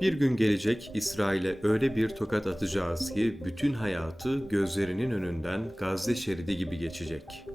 Bir gün gelecek İsrail'e öyle bir tokat atacağız ki bütün hayatı gözlerinin önünden Gazze şeridi gibi geçecek.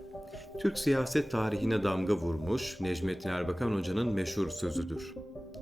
Türk siyaset tarihine damga vurmuş Necmettin Erbakan Hoca'nın meşhur sözüdür.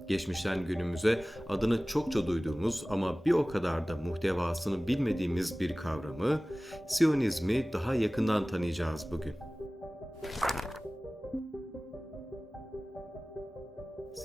Geçmişten günümüze adını çokça duyduğumuz ama bir o kadar da muhtevasını bilmediğimiz bir kavramı, Siyonizmi daha yakından tanıyacağız bugün.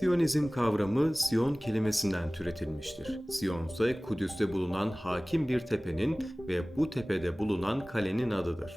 Siyonizm kavramı Siyon kelimesinden türetilmiştir. Siyon ise Kudüs'te bulunan hakim bir tepenin ve bu tepede bulunan kalenin adıdır.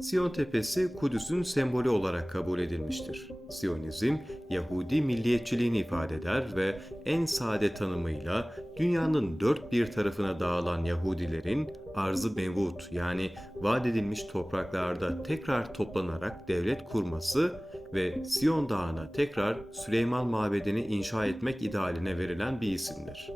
Siyon tepesi Kudüs'ün sembolü olarak kabul edilmiştir. Siyonizm, Yahudi milliyetçiliğini ifade eder ve en sade tanımıyla dünyanın dört bir tarafına dağılan Yahudilerin arzı mevut yani vaat edilmiş topraklarda tekrar toplanarak devlet kurması ve Siyon Dağı'na tekrar Süleyman Mabedi'ni inşa etmek idealine verilen bir isimdir.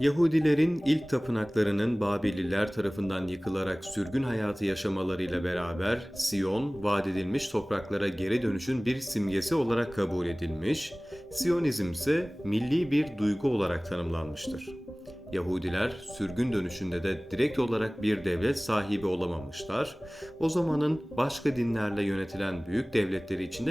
Yahudilerin ilk tapınaklarının Babililer tarafından yıkılarak sürgün hayatı yaşamalarıyla beraber Siyon, vaat edilmiş topraklara geri dönüşün bir simgesi olarak kabul edilmiş, Siyonizm ise milli bir duygu olarak tanımlanmıştır. Yahudiler sürgün dönüşünde de direkt olarak bir devlet sahibi olamamışlar. O zamanın başka dinlerle yönetilen büyük devletleri içinde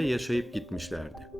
yaşayıp gitmişlerdi.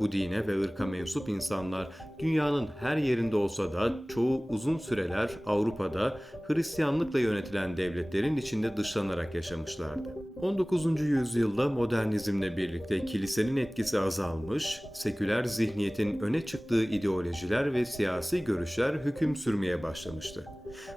Bu dine ve ırka mensup insanlar dünyanın her yerinde olsa da çoğu uzun süreler Avrupa'da Hristiyanlıkla yönetilen devletlerin içinde dışlanarak yaşamışlardı. 19. yüzyılda modernizmle birlikte kilisenin etkisi azalmış, seküler zihniyetin öne çıktığı ideolojiler ve siyasi görüşler hüküm sürmeye başlamıştı.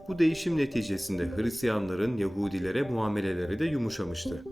Bu değişim neticesinde Hristiyanların Yahudilere muameleleri de yumuşamıştı.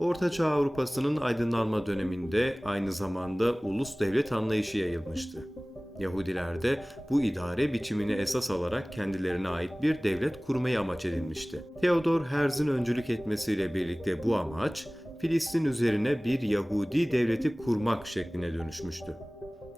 Ortaçağ Avrupa'sının aydınlanma döneminde aynı zamanda ulus devlet anlayışı yayılmıştı. Yahudiler de bu idare biçimini esas alarak kendilerine ait bir devlet kurmayı amaç edinmişti. Theodor Herzl'in öncülük etmesiyle birlikte bu amaç Filistin üzerine bir Yahudi devleti kurmak şekline dönüşmüştü.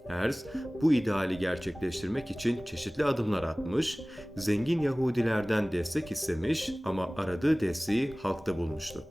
Herz bu ideali gerçekleştirmek için çeşitli adımlar atmış, zengin Yahudilerden destek istemiş ama aradığı desteği halkta bulmuştu.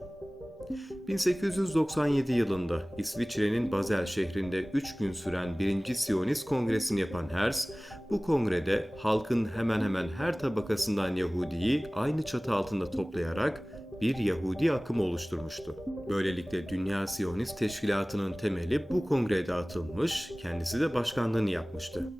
1897 yılında İsviçre'nin Basel şehrinde 3 gün süren 1. Siyonist Kongresini yapan Herz, bu kongrede halkın hemen hemen her tabakasından Yahudiyi aynı çatı altında toplayarak bir Yahudi akımı oluşturmuştu. Böylelikle Dünya Siyonist Teşkilatı'nın temeli bu kongrede atılmış, kendisi de başkanlığını yapmıştı.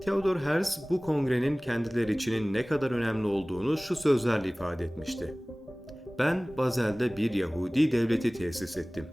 Theodor Herz bu kongrenin kendileri için ne kadar önemli olduğunu şu sözlerle ifade etmişti. Ben Bazel'de bir Yahudi devleti tesis ettim.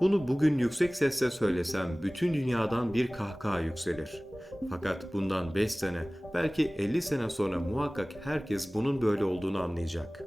Bunu bugün yüksek sesle söylesem bütün dünyadan bir kahkaha yükselir. Fakat bundan 5 sene, belki 50 sene sonra muhakkak herkes bunun böyle olduğunu anlayacak.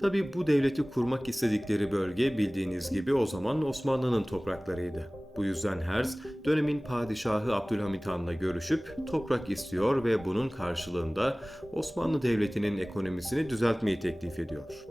Tabi bu devleti kurmak istedikleri bölge bildiğiniz gibi o zaman Osmanlı'nın topraklarıydı. Bu yüzden Herz dönemin padişahı Abdülhamit Han'la görüşüp toprak istiyor ve bunun karşılığında Osmanlı Devleti'nin ekonomisini düzeltmeyi teklif ediyor.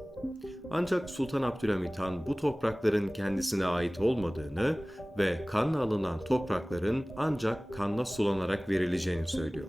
Ancak Sultan Abdülhamit Han bu toprakların kendisine ait olmadığını ve kanla alınan toprakların ancak kanla sulanarak verileceğini söylüyor.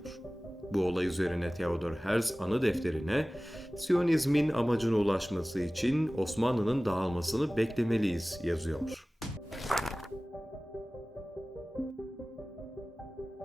Bu olay üzerine Theodor Herz anı defterine Siyonizmin amacına ulaşması için Osmanlı'nın dağılmasını beklemeliyiz yazıyor.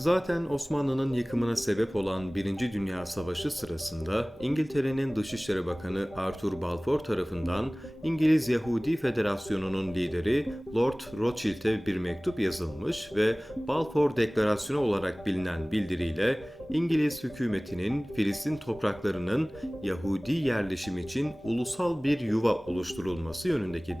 Zaten Osmanlı'nın yıkımına sebep olan Birinci Dünya Savaşı sırasında İngiltere'nin Dışişleri Bakanı Arthur Balfour tarafından İngiliz Yahudi Federasyonu'nun lideri Lord Rothschild'e bir mektup yazılmış ve Balfour Deklarasyonu olarak bilinen bildiriyle İngiliz hükümetinin Filistin topraklarının Yahudi yerleşim için ulusal bir yuva oluşturulması yönündeki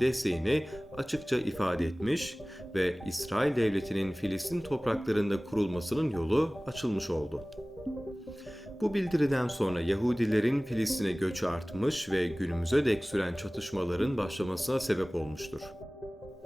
desteğini açıkça ifade etmiş ve İsrail devletinin Filistin topraklarında kurulmasının yolu açılmış oldu. Bu bildiriden sonra Yahudilerin Filistin'e göçü artmış ve günümüze dek süren çatışmaların başlamasına sebep olmuştur.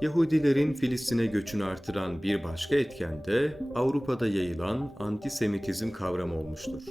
Yahudilerin Filistin'e göçünü artıran bir başka etken de Avrupa'da yayılan antisemitizm kavramı olmuştur.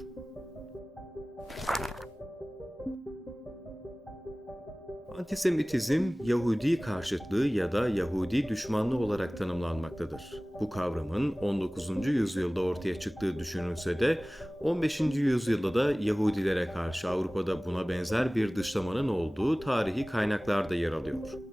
Antisemitizm, Yahudi karşıtlığı ya da Yahudi düşmanlığı olarak tanımlanmaktadır. Bu kavramın 19. yüzyılda ortaya çıktığı düşünülse de 15. yüzyılda da Yahudilere karşı Avrupa'da buna benzer bir dışlamanın olduğu tarihi kaynaklarda yer alıyor.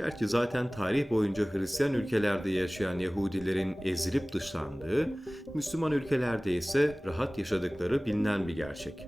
Gerçi zaten tarih boyunca Hristiyan ülkelerde yaşayan Yahudilerin ezilip dışlandığı, Müslüman ülkelerde ise rahat yaşadıkları bilinen bir gerçek.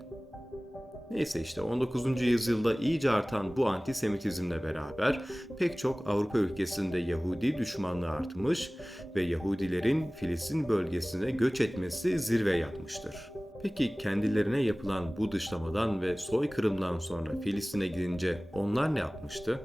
Neyse işte 19. yüzyılda iyice artan bu antisemitizmle beraber pek çok Avrupa ülkesinde Yahudi düşmanlığı artmış ve Yahudilerin Filistin bölgesine göç etmesi zirve yapmıştır. Peki kendilerine yapılan bu dışlamadan ve soykırımdan sonra Filistin'e gidince onlar ne yapmıştı?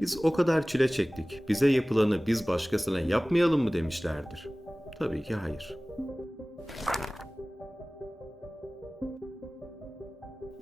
Biz o kadar çile çektik, bize yapılanı biz başkasına yapmayalım mı demişlerdir. Tabii ki hayır.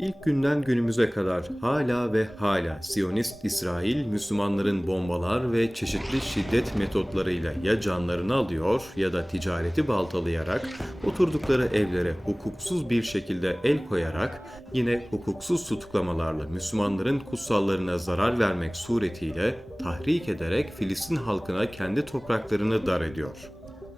İlk günden günümüze kadar hala ve hala Siyonist İsrail Müslümanların bombalar ve çeşitli şiddet metotlarıyla ya canlarını alıyor ya da ticareti baltalayarak oturdukları evlere hukuksuz bir şekilde el koyarak yine hukuksuz tutuklamalarla Müslümanların kutsallarına zarar vermek suretiyle tahrik ederek Filistin halkına kendi topraklarını dar ediyor.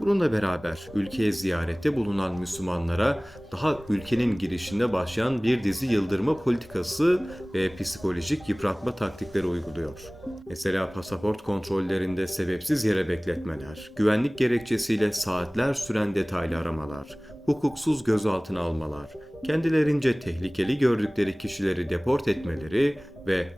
Bununla beraber ülkeye ziyarette bulunan Müslümanlara daha ülkenin girişinde başlayan bir dizi yıldırma politikası ve psikolojik yıpratma taktikleri uyguluyor. Mesela pasaport kontrollerinde sebepsiz yere bekletmeler, güvenlik gerekçesiyle saatler süren detaylı aramalar, hukuksuz gözaltına almalar, kendilerince tehlikeli gördükleri kişileri deport etmeleri ve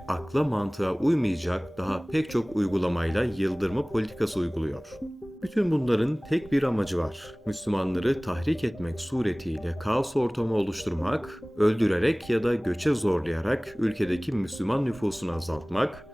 akla mantığa uymayacak daha pek çok uygulamayla yıldırma politikası uyguluyor. Bütün bunların tek bir amacı var. Müslümanları tahrik etmek suretiyle kaos ortamı oluşturmak, öldürerek ya da göçe zorlayarak ülkedeki Müslüman nüfusunu azaltmak,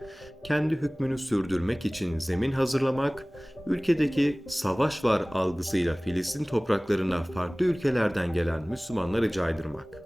kendi hükmünü sürdürmek için zemin hazırlamak, ülkedeki savaş var algısıyla Filistin topraklarına farklı ülkelerden gelen Müslümanları caydırmak.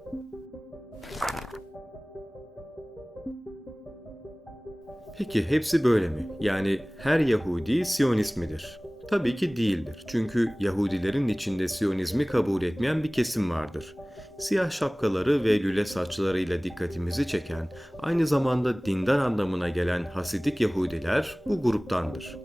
Peki hepsi böyle mi? Yani her Yahudi Siyonist midir? Tabii ki değildir. Çünkü Yahudilerin içinde Siyonizmi kabul etmeyen bir kesim vardır. Siyah şapkaları ve lüle saçlarıyla dikkatimizi çeken, aynı zamanda dindar anlamına gelen Hasidik Yahudiler bu gruptandır.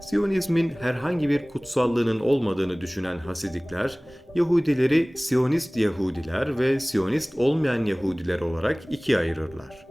Siyonizmin herhangi bir kutsallığının olmadığını düşünen Hasidikler, Yahudileri Siyonist Yahudiler ve Siyonist olmayan Yahudiler olarak ikiye ayırırlar.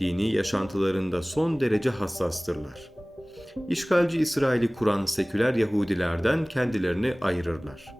Dini yaşantılarında son derece hassastırlar işgalci İsrail'i kuran seküler Yahudilerden kendilerini ayırırlar.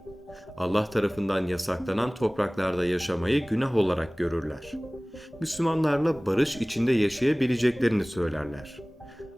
Allah tarafından yasaklanan topraklarda yaşamayı günah olarak görürler. Müslümanlarla barış içinde yaşayabileceklerini söylerler.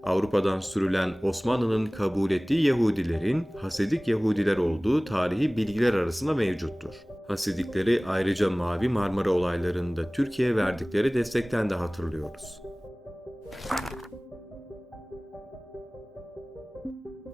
Avrupa'dan sürülen Osmanlı'nın kabul ettiği Yahudilerin Hasidik Yahudiler olduğu tarihi bilgiler arasında mevcuttur. Hasidikleri ayrıca Mavi Marmara olaylarında Türkiye'ye verdikleri destekten de hatırlıyoruz.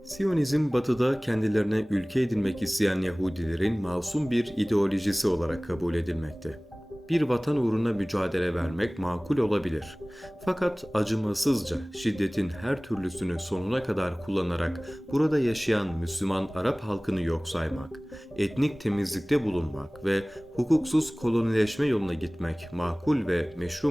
Siyonizm batıda kendilerine ülke edinmek isteyen Yahudilerin masum bir ideolojisi olarak kabul edilmekte. Bir vatan uğruna mücadele vermek makul olabilir. Fakat acımasızca şiddetin her türlüsünü sonuna kadar kullanarak burada yaşayan Müslüman Arap halkını yok saymak, etnik temizlikte bulunmak ve hukuksuz kolonileşme yoluna gitmek makul ve meşru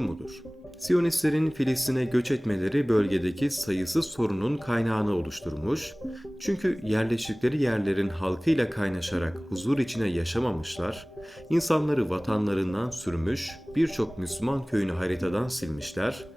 mudur? Siyonistlerin Filistin'e göç etmeleri bölgedeki sayısız sorunun kaynağını oluşturmuş, çünkü yerleştikleri yerlerin halkıyla kaynaşarak huzur içine yaşamamışlar, insanları vatanlarından sürmüş, birçok Müslüman köyünü haritadan silmişler,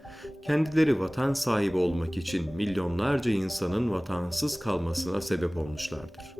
kendileri vatan sahibi olmak için milyonlarca insanın vatansız kalmasına sebep olmuşlardır.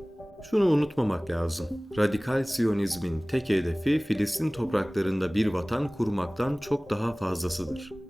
Şunu unutmamak lazım. Radikal Siyonizmin tek hedefi Filistin topraklarında bir vatan kurmaktan çok daha fazlasıdır.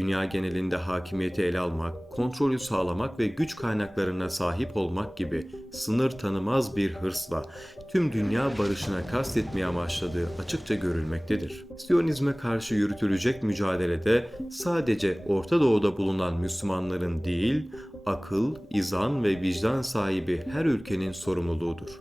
Dünya genelinde hakimiyeti ele almak, kontrolü sağlamak ve güç kaynaklarına sahip olmak gibi sınır tanımaz bir hırsla tüm dünya barışına kastetmeye amaçladığı açıkça görülmektedir. Siyonizme karşı yürütülecek mücadelede sadece Orta Doğu'da bulunan Müslümanların değil, akıl, izan ve vicdan sahibi her ülkenin sorumluluğudur.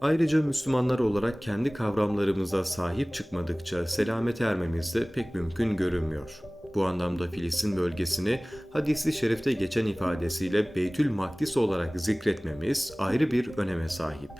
Ayrıca Müslümanlar olarak kendi kavramlarımıza sahip çıkmadıkça selamete ermemiz de pek mümkün görünmüyor. Bu anlamda Filistin bölgesini hadisi şerifte geçen ifadesiyle Beytül Makdis olarak zikretmemiz ayrı bir öneme sahip.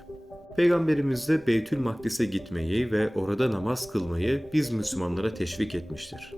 Peygamberimiz de Beytül Makdis'e gitmeyi ve orada namaz kılmayı biz Müslümanlara teşvik etmiştir.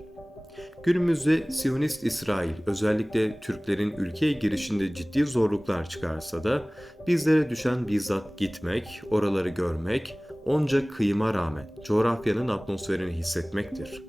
Günümüzde Siyonist İsrail özellikle Türklerin ülkeye girişinde ciddi zorluklar çıkarsa da bizlere düşen bizzat gitmek, oraları görmek, onca kıyıma rağmen coğrafyanın atmosferini hissetmektir.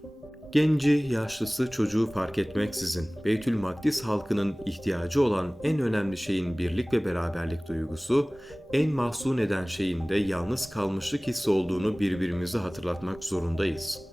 Genci, yaşlısı, çocuğu fark etmeksizin Beytül Makdis halkının ihtiyacı olan en önemli şeyin birlik ve beraberlik duygusu, en mahzun eden şeyin de yalnız kalmışlık hissi olduğunu birbirimize hatırlatmak zorundayız.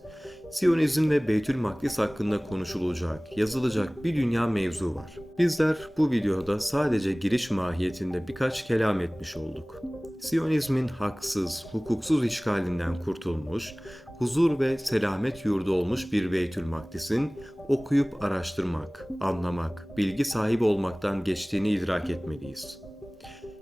Siyonizm ve Beytül Makdis hakkında konuşulacak, yazılacak bir dünya mevzu var. Bizler bu videoda sadece giriş mahiyetinde birkaç kelam etmiş olduk. Siyonizmin haksız, hukuksuz işgalinden kurtulmuş, huzur ve selamet yurdu olmuş bir Beytül Makdis'in okuyup araştırmak, anlamak, bilgi sahibi olmaktan geçtiğini idrak etmeliyiz.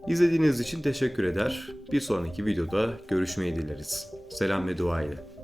İzlediğiniz için teşekkür eder. Bir sonraki videoda görüşmeyi dileriz. Selam ve dua ile.